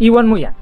Iwan mo yan.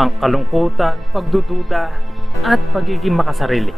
Ang kalungkutan, pagdududa, at pagiging makasarili.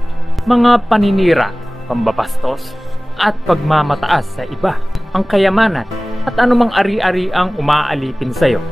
Mga paninira, pambabastos, at pagmamataas sa iba. Ang kayamanan at anumang ari-ari ang umaalipin sa'yo.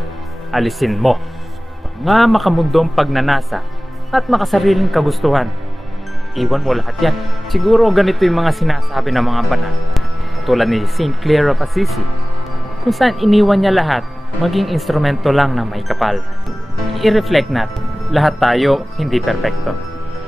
Alisin mo. Mga makamundong pagnanasa at makasariling kagustuhan. Iwan mo lahat yan. Siguro ganito yung mga sinasabi ng mga banal. Tulad ni St. Clare of Assisi. Kung saan iniwan niya lahat, maging instrumento lang ng may kapal. I-reflect natin, lahat tayo hindi perpekto.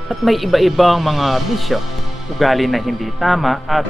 At may iba-ibang mga bisyo, ugali na hindi tama at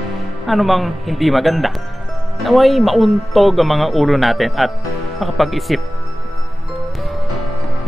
anumang hindi maganda. Naway mauntog ang mga ulo natin at makapag-isip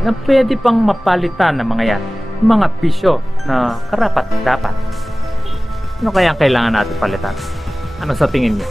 na pwede pang mapalitan ng mga yan, mga bisyo na karapat dapat. Ano kaya ang kailangan natin palitan? Ano sa tingin niyo?